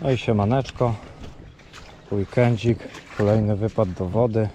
No i siemaneczko. Weekendzik. Kolejny wypad do wody.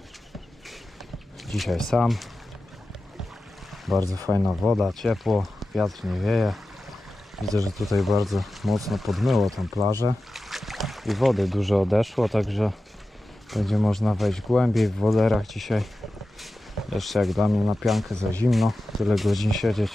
Dzisiaj sam. Bardzo fajna woda, ciepło, wiatr nie wieje. Widzę, że tutaj bardzo mocno podmyło tą plażę i wody dużo odeszło, także będzie można wejść głębiej w woderach dzisiaj. Jeszcze jak dla mnie na piankę za zimno, tyle godzin siedzieć.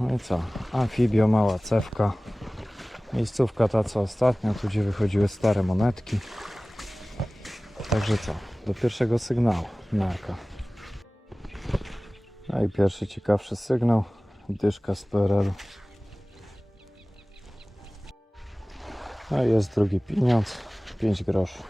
No i co? Amfibio, mała cewka. Miejscówka ta co ostatnio, tu gdzie wychodziły stare monetki. Także co? Do pierwszego sygnału. Narka. No i pierwszy ciekawszy sygnał. Dyszka z PRL-u. No i jest drugi pieniądz. 5 groszy.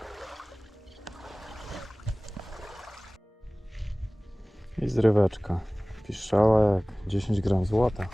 I zryweczka. Piszczała jak 10 gram złota.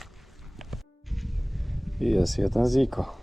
I jest jeden ziko.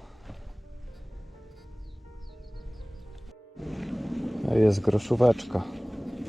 A jest groszóweczka.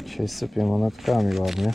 Dzisiaj sypie monetkami ładnie.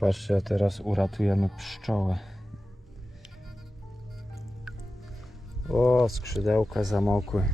Patrzcie, teraz uratujemy pszczołę. O, skrzydełka zamokły.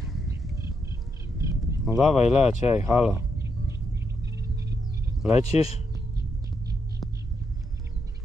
No dawaj, leć, ej, halo. Lecisz?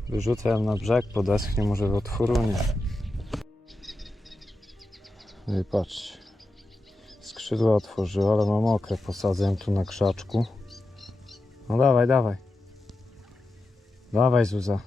Wyrzucę ją na brzeg, podeschnie może w otworunie. No i patrzcie. Skrzydła otworzyła, ale ma mokre. Posadzę tu na krzaczku. No dawaj, dawaj. Dawaj Zuza.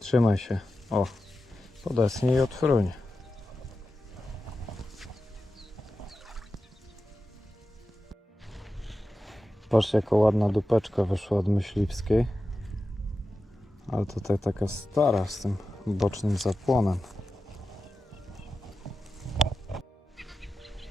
Trzymaj się. O. Podeschnie i otworunie. Patrzcie jaka ładna dupeczka wyszła od myśliwskiej. Ale tutaj taka stara z tym bocznym zapłonem.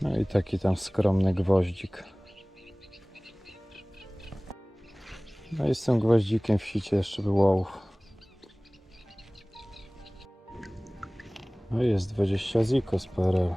No i taki tam skromny gwoździk. No i z tym gwoździkiem w sicie jeszcze był ołów. No i jest 20 ziko z PRL.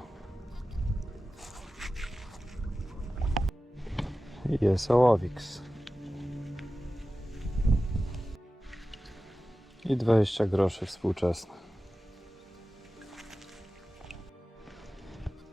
I jest ołowiks. I 20 groszy współczesne.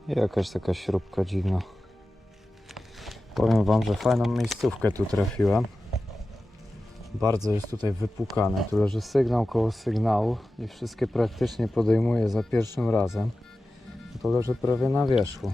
I jakaś taka śrubka dziwna. Powiem Wam, że fajną miejscówkę tu trafiłem. Bardzo jest tutaj wypukane. Tu leży sygnał koło sygnału i wszystkie praktycznie podejmuję za pierwszym razem. To leży prawie na wierzchu.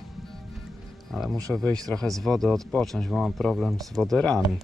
Ale muszę wyjść trochę z wody, odpocząć, bo mam problem z woderami.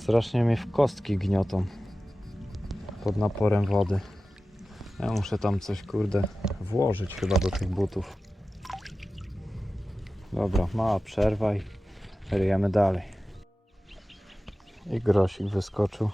Strasznie mnie w kostki gniotą pod naporem wody. Ja muszę tam coś, kurde, włożyć chyba do tych butów. Dobra, mała przerwa i ryjemy dalej. I grosik wyskoczył.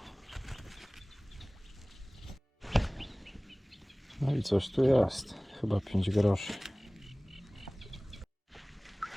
No i coś tu jest. Chyba 5 groszy.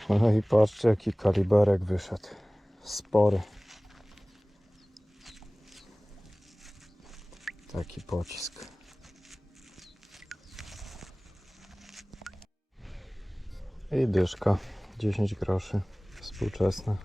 No i patrzcie jaki kaliberek wyszedł. Spory. Taki pocisk. I dyszka. 10 groszy. Współczesne.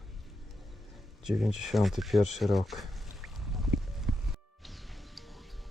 91 rok.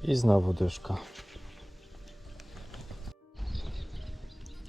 I znowu dyszka.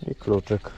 I kluczyk.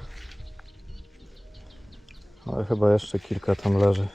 Ale chyba jeszcze kilka tam leży.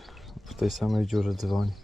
W tej samej dziurze dzwoni.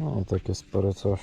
No, takie spore coś.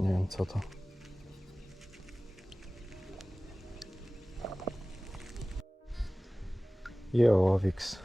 Nie wiem co to. I ołowiks.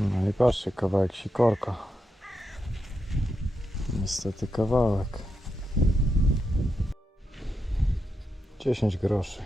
No i patrzcie, kawałek sikorka. Niestety kawałek. 10 groszy.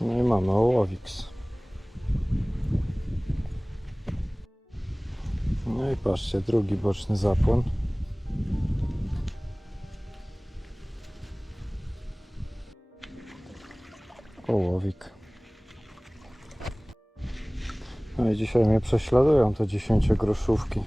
No i mamy ołowiks. No i patrzcie, drugi boczny zapłon. Ołowik. No i dzisiaj mnie prześladują te 10 groszówki.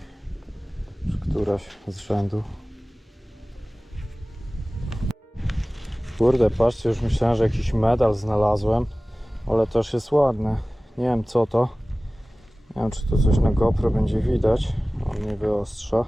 Któraś z rzędu. Kurde, patrzcie, już myślałem, że jakiś medal znalazłem, ale też jest ładne. Nie wiem co to. Nie wiem, czy to coś na GoPro będzie widać. On nie wyostrza.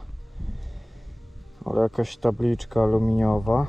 Ale jakaś tabliczka aluminiowa.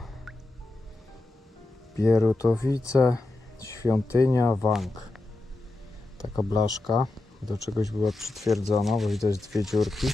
Bierutowice, świątynia, Wang. Taka blaszka. Do czegoś była przytwierdzona, bo widać dwie dziurki.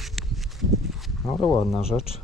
No ale ładna rzecz.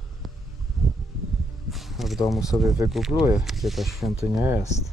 W domu sobie wygoogluję, gdzie ta świątynia jest.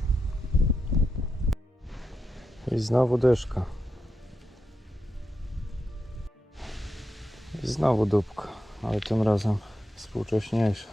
I znowu dyszka. I znowu dupka, ale tym razem współcześniejsza.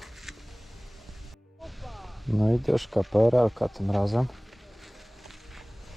No i dyszka, PRL-ka tym razem.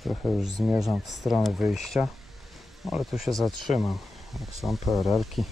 Trochę już zmierzam w stronę wyjścia, ale tu się zatrzymam. Jak są PRL-ki,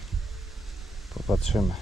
popatrzymy.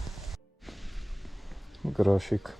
Grosik.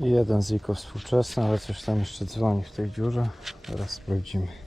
Jeden ziko współczesny, ale coś tam jeszcze dzwoni w tej dziurze. Teraz sprawdzimy.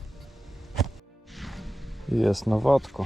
Jest nowotko.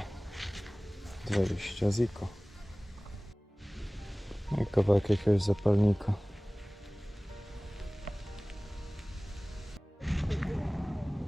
20 ziko. I kawałek jakiegoś zapalnika.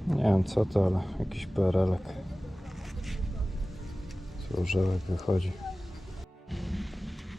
Nie wiem co to, ale jakiś PRL-ek. Z orzełek wychodzi.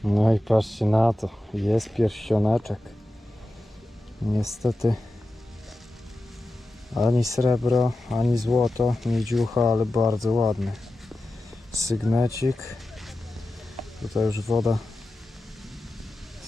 No i patrzcie na to. Jest pierścioneczek. Niestety ani srebro, ani złoto, nie dziucha, ale bardzo ładny. Sygnecik. Tutaj już woda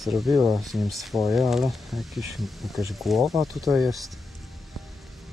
zrobiła z nim swoje, ale jakiś, jakaś głowa tutaj jest.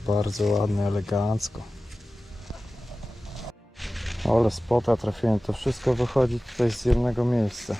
Bardzo ładny, elegancko. Ale spota trafiłem. To wszystko wychodzi tutaj z jednego miejsca.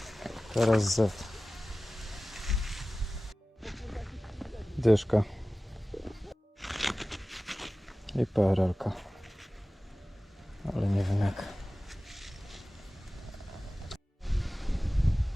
Teraz Z. Dyszka. I PRL-ka. Ale nie wiem jak.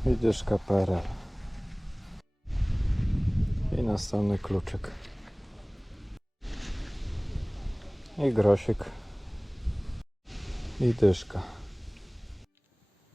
I dyszka PRL. I następny kluczyk. I grosik. I dyszka.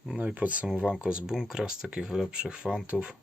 No i podsumowanko z bunkra, z takich lepszych fantów.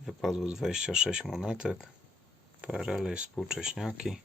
Wypadło 26 monetek. PRL i współcześniaki.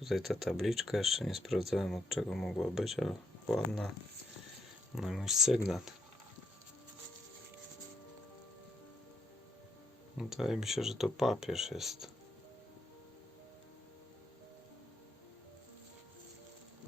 Tutaj ta tabliczka, jeszcze nie sprawdzałem od czego mogła być, ale ładna. No i mój sygnat. No Wydaje mi się, że to papież jest.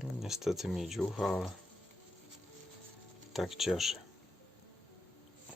No, niestety miedziucha, ale tak cieszy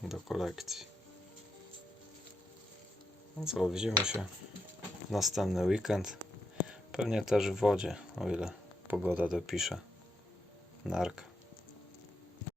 do kolekcji. No co, widzimy się następny weekend. Pewnie też w wodzie, o ile pogoda dopisze. Narka.